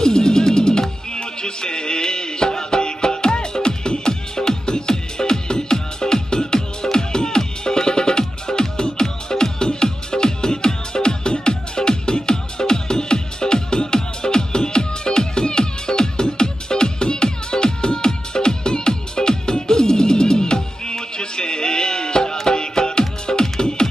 Ooh.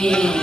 Yeah.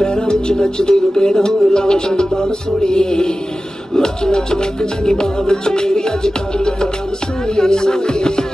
ਪੈਰਾਂ ਵਿੱਚ ਨੱਚਦੀ ਨੂੰ ਪੇੜ ਹੋਏ ਲਾਵਾਂ ਛੱਡ ਬਾਮ ਸੋਣੀਏ ਨੱਚ ਨੱਚ ਨੱਕ ਜੰਗੀ ਬਾਹਾਂ ਵਿੱਚ ਮੇਰੀ ਅੱਜ ਕਰ ਲੈ ਰਾਮ ਸੋਣੀਏ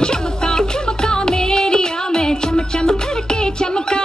ਚਮਕਾ ਚਮਕਾ ਮੇਰੀਆ ਮੈਂ ਚਮ ਚਮ ਕਰਕੇ ਚਮਕਾ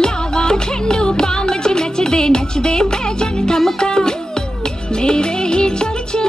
ਲਾਵਾ ਠੰਡੂ ਬਾਮ ਵਿੱਚ ਨੱਚਦੇ ਨੱਚਦੇ ਪੈ ਜਨ ਧਮਕਾ ਮੇਰੇ ਹੀ ਚਰਚੇ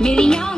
ਮੇਰੀਆਂ